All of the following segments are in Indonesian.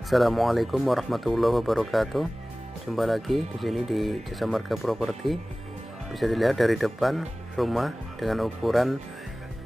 Assalamualaikum warahmatullahi wabarakatuh. Jumpa lagi di sini di Jasa Marga Properti. Bisa dilihat dari depan rumah dengan ukuran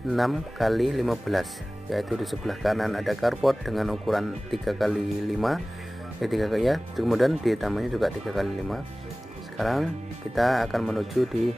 6 kali 15 yaitu di sebelah kanan ada carport dengan ukuran 3 kali 5 ya 3 kali ya kemudian di tamannya juga 3 kali 5 sekarang kita akan menuju di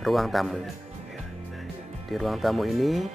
ruang tamu di ruang tamu ini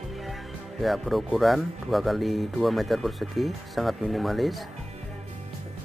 ya berukuran 2 kali 2 meter persegi sangat minimalis.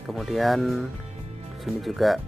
Kemudian di sini juga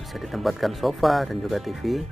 bisa ditempatkan sofa dan juga TV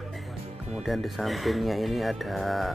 kemudian di sampingnya ini ada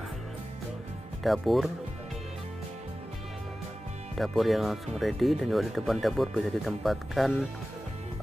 dapur. Dapur yang langsung ready dan juga di depan dapur bisa ditempatkan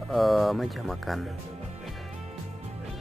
uh, meja makan.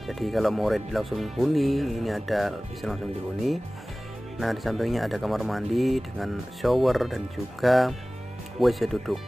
Jadi kalau mau ready langsung huni ini ada bisa langsung dihuni Nah, di sampingnya ada kamar mandi dengan shower dan juga WC duduk.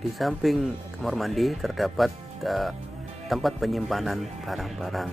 Di samping kamar mandi terdapat uh, tempat penyimpanan barang-barang.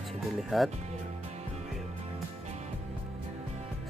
Bisa dilihat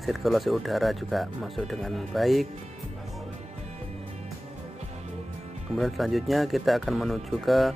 sirkulasi udara juga masuk dengan baik. Kemudian selanjutnya kita akan menuju ke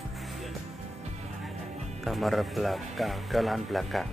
kamar belakang ke lahan belakang.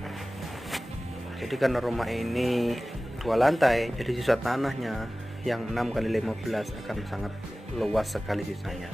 Jadi karena rumah ini dua lantai jadi sisa tanahnya yang 6 kali 15 akan sangat luas sekali sisanya.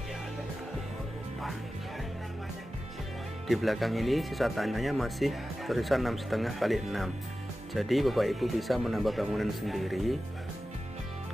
Di belakang ini sisa tanahnya masih tersisa enam setengah kali 6 jadi bapak ibu bisa menambah bangunan sendiri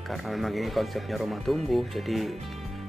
karena memang ini konsepnya rumah tumbuh jadi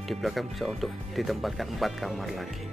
di belakang bisa untuk ditempatkan empat kamar lagi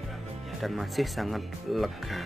dan masih sangat lega.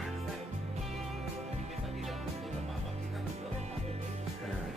Nah,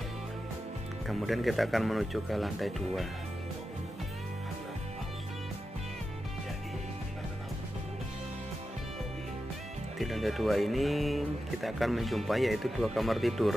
kemudian kita akan menuju ke lantai dua. Di lantai dua ini kita akan menjumpai yaitu dua kamar tidur.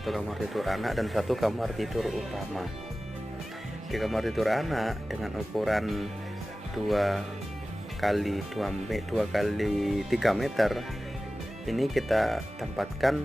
Satu kamar tidur anak dan satu kamar tidur utama. Di kamar tidur anak dengan ukuran dua kali 2 2 kali 3 meter ini kita tempatkan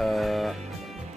uh,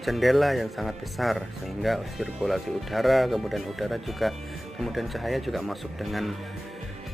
jendela yang sangat besar sehingga sirkulasi udara kemudian udara juga kemudian cahaya juga masuk dengan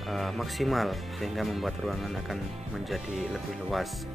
uh, maksimal sehingga membuat ruangan akan menjadi lebih luas.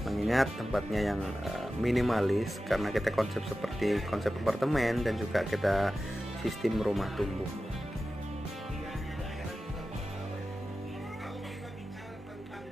Mengingat tempatnya yang uh, minimalis karena kita konsep seperti konsep apartemen dan juga kita sistem rumah tumbuh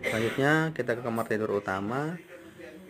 selanjutnya kita ke kamar tidur utama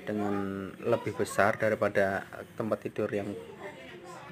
dengan lebih besar daripada tempat tidur yang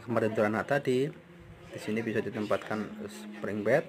kamar tidur anak tadi. Di sini bisa ditempatkan spring bed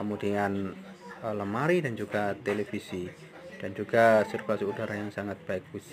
kemudian eh, lemari dan juga televisi dan juga sirkulasi udara yang sangat bagus